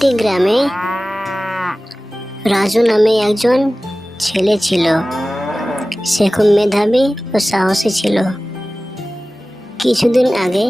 একটি গ্রামে রাজু নামে একজন ছেলে ছিল। সে খুব মেধাবী ও সাহসী ছিল। কিছুদিন আগে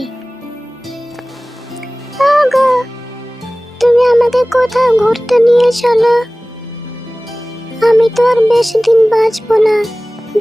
তুমি আমাকে কোথাও ঘুরতে নিয়ে চলো আমি তো আর বেশি দিন বাঁচবো না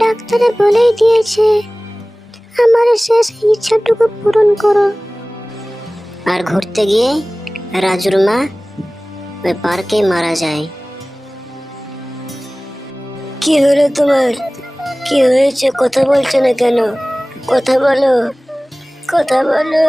ডাক্তারে বলেই দিয়েছে। আমার শেষ ইচ্ছাটুকু পূরণ করো। আর ঘুরতে গিয়ে রাজুর মা ওই পার্কে মারা যায় কি হলো তোমার? কি হয়েছে? কথা বলছো না কেন? কথা বলো। কথা বলো।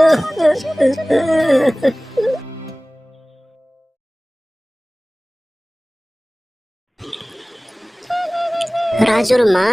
রাজুর মা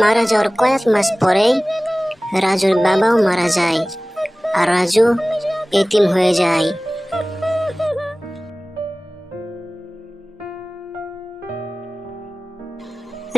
মারা যাওয়ার কয়েক মাস পরে রাজুর বাবাও মারা যায় আর রাজু এতিম হয়ে যায়।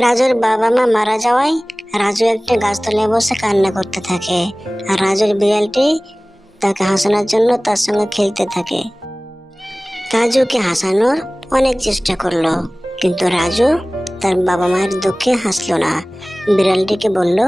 রাজুর বাবা মা মারা যাওয়ায় রাজু একটা গাছতলায় বসে কান্না করতে থাকে আর রাজুর বিড়ালটি তাকে হাসানোর জন্য তার সঙ্গে খেলতে থাকে। রাজুকে হাসানোর অনেক চেষ্টা করল, কিন্তু রাজু তার বাবা মায়ের দুঃখে হাসলো না। বিড়ালটিকে বলল,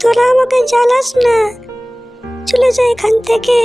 তোরা আমাকে জ্বালাস না। চলে যা এখান থেকে।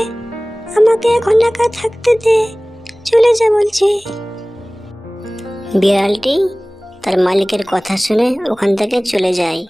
আমাকে এখন একা থাকতে দে। চলে যা বলছি। বিড়ালটি তার মালিকের কথা শুনে ওখান থেকে চলে যায়।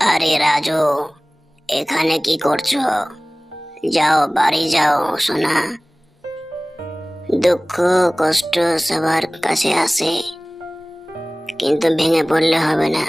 আরে রাজু, এখানে কি করছ? যাও, বাড়ি যাও, সোনা। দুঃখ, কষ্ট সবার কাছে আসে কিন্তু ভেঙে পড়লে হবে না।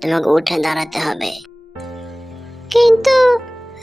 তোমাকে উঠে দাঁড়াতে হবে। কিন্তু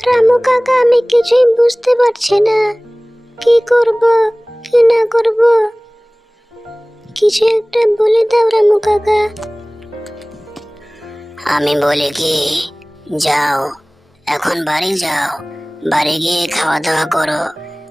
রামু কাকা, আমি কিছুই বুঝতে পারছি না। কি করব, কি না করব? কিছু একটা বলে দাও রামু কাকা। আমি বলি কি, যাও, এখন বাড়ি যাও, বাড়ি গিয়ে খাওয়া দাওয়া করো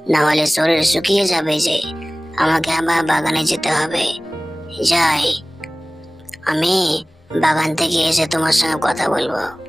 না হলে শরীর শুকিয়ে যাবে যে, আমাকে আবার বাগানে যেতে হবে। যাই, আমি বাগান থেকে এসে তোমার সঙ্গে কথা বলব।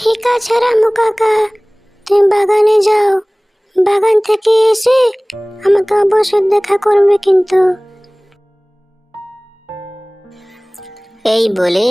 ঠিক আছে রামু কাকা তুমি বাগানে যাও। বাগান থেকে এসে আমাকে অবশ্যই দেখা করবে কিন্তু। এই বলে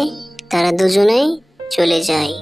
তারা দুজনেই চলে যায়।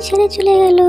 ছেড়ে চলে গেল।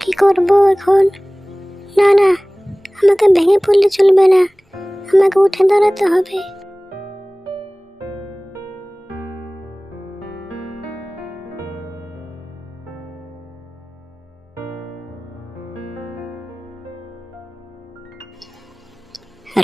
কি করব এখন? না না, আমাকে ভেঙে পড়লে চলবে না। আমাকে উঠে দাঁড়াতে হবে।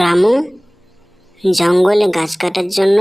রামু, জঙ্গলে গাছ কাটার জন্য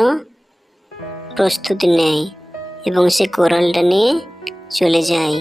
প্রস্তুতি নেয় এবং সে কোরালটা নিয়ে চলে যায়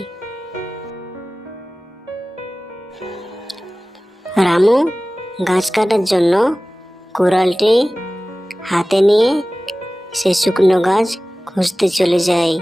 রামু, গাছ কাটার জন্য কোরালটি হাতে নিয়ে সে শুকনো গাছ খুঁজতে চলে যায়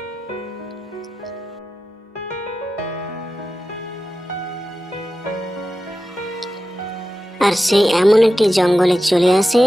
আর সে এমন একটি জঙ্গলে চলে আসে,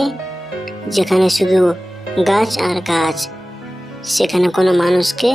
যেখানে শুধু গাছ আর গাছ, সেখানে কোনো মানুষকে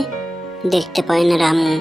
দেখতে পায় না রামু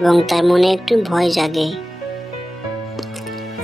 এবং তার মনে একটু ভয় জাগে।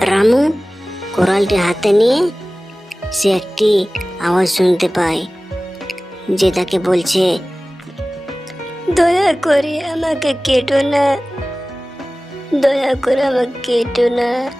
রামু কোরালটি হাতে নিয়ে সে একটি আওয়াজ শুনতে পায় যে তাকে বলছে দয়া করে আমাকে কেটো না দয়া করে আমাকে কেটো না।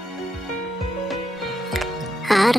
আর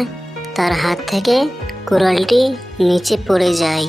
তার হাত থেকে কোরালটি নিচে পড়ে যায়।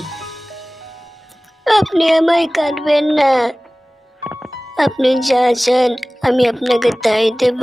আপনি আমায় কাটবেন না। আপনি যা চান, আমি আপনাকে তাই দেব।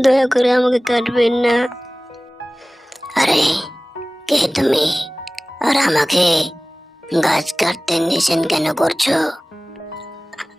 দয়া করে আমাকে কাটবেন না। আরে, কে তুমি? আর আমাকে গাছ কাটতে নিষেধ কেন করছ?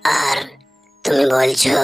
আর তুমি বলছো,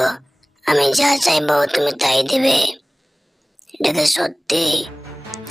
আমি যা চাইব তুমি তাই দেবে। এটাকে সত্যি,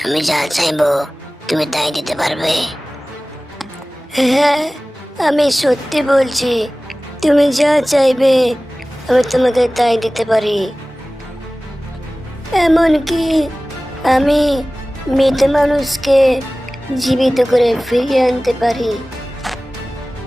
আমি যা চাইব তুমি তাই দিতে পারবে। হ্যাঁ আমি সত্যি বলছি, তুমি যা চাইবে, আমি তোমাকে তাই দিতে পারি। এমনকি আমি মৃত মানুষকে জীবিত করে ফিরিয়ে আনতে পারি।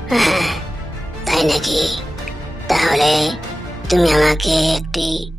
তাই নাকি? তাহলে তুমি আমাকে একটি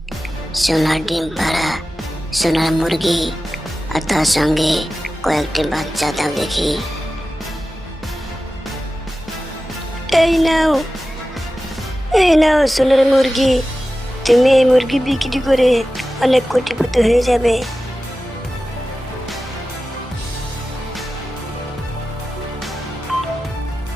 সোনার ডিম পাড়া, সোনার মুরগি আর তার সঙ্গে কয়েকটি বাচ্চা দাও দেখি। এই নাও। এই নাও সোনার মুরগি। তুমি এই মুরগি বিক্রি করে অনেক কোটিপতি হয়ে যাবে।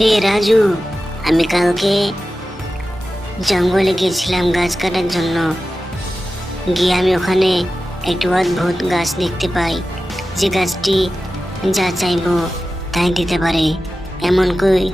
হে রাজু, আমি কালকে জঙ্গলে গিয়েছিলাম গাছ কাটার জন্য। গিয়ে আমি ওখানে একটি অদ্ভুত গাছ দেখতে পাই। যে গাছটি যা চাইব তাই দিতে পারে। এমন কই,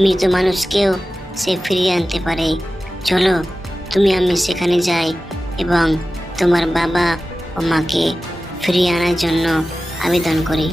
মৃত মানুষকেও সে ফিরিয়ে আনতে পারে। চলো, তুমি আমি সেখানে যাই এবং তোমার বাবা ও মাকে ফিরিয়ে আনার জন্য আবেদন করি।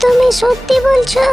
তুমি সত্যি বলছো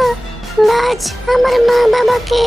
গাছ আমার মা বাবাকে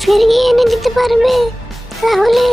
ফিরিয়ে এনে দিতে পারবে? তাহলে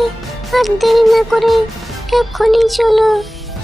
আর দেরি না করে এক্ষুনি চলো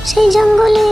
সেই জঙ্গলে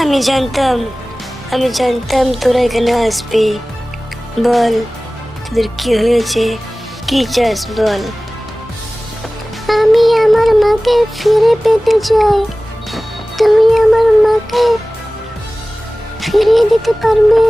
আমি জানতাম আমি জানতাম তোরা এখানে আসবি। বল তোদের কি হয়েছে? কি চাস বল? আমি আমার মাকে ফিরে পেতে চাই। তুমি আমার মাকে ফিরিয়ে দিতে পারবে।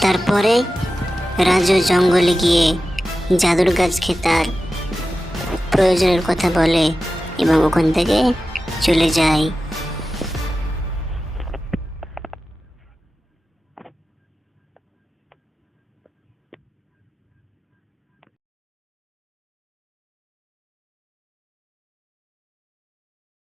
তারপরে রাজু জঙ্গলে গিয়ে জাদুর গাছকে তার প্রয়োজনের কথা বলে এবং ওখান থেকে চলে যায়।